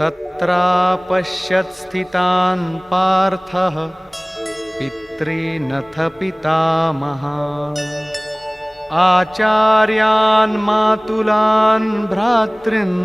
तत्रापश्यत् स्थितान् पार्थः पितॄनथ पितामहान् आचार्यान् मातुलान् भ्रातॄन्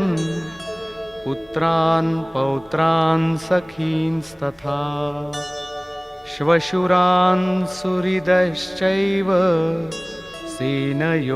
पुत्रान् पौत्रान् सखींस्तथा श्वशुरान् सुहृदश्चैव सेनयोरुभयोरपि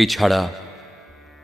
এছাড়া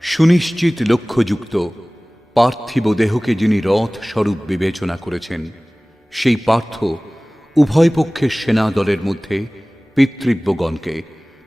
সুনিশ্চিত লক্ষ্যযুক্ত পার্থিব দেহকে যিনি রথ স্বরূপ বিবেচনা করেছেন, সেই পার্থ উভয় পক্ষের সেনা দলের মধ্যে পিতৃব্যগণকে,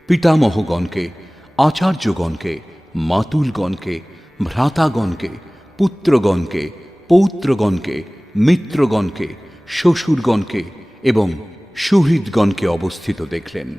পিতামহগণকে, আচার্যগণকে, মাতুলগণকে, ভ্রাতাগণকে, পুত্রগণকে, পৌত্রগণকে, মিত্রগণকে, শ্বশুরগণকে এবং সুহৃদগণকে অবস্থিত দেখলেন।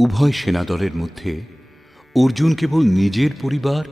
উভয় সেনাদলের মধ্যে অর্জুন কেবল নিজের পরিবার,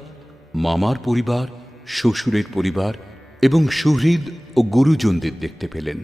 মামার পরিবার, শ্বশুরের পরিবার এবং সুহৃদ ও গুরুজনদের দেখতে পেলেন।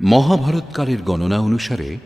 মহাভারতকালের গণনা অনুসারে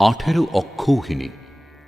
আঠেরো অক্ষৌহিনী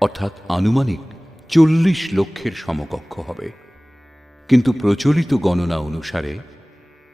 অর্থাৎ আনুমানিক চল্লিশ লক্ষের সমকক্ষ হবে। কিন্তু প্রচলিত গণনা অনুসারে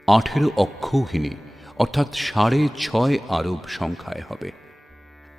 আঠেরো অক্ষৌহিনী অর্থাৎ সাড়ে ছয় আরব সংখ্যায় হবে,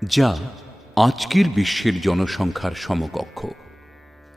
যা আজকের বিশ্বের জনসংখ্যার সমকক্ষ।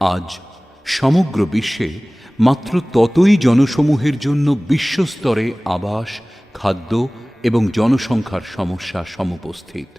আজ সমগ্র বিশ্বে মাত্র ততই জনসমূহের জন্য বিশ্বস্তরে আবাস, খাদ্য এবং জনসংখ্যার সমস্যা সমুপস্থিত।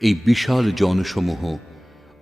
এই বিশাল জনসমূহ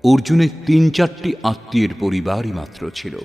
অর্জুনের তিন চারটি আত্মীয়ের পরিবারই মাত্র ছিল।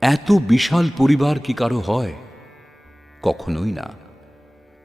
এত বিশাল পরিবার কি কারও হয়? কখনোই না।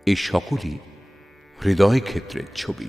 এ সকলই হৃদয় ক্ষেত্রের ছবি।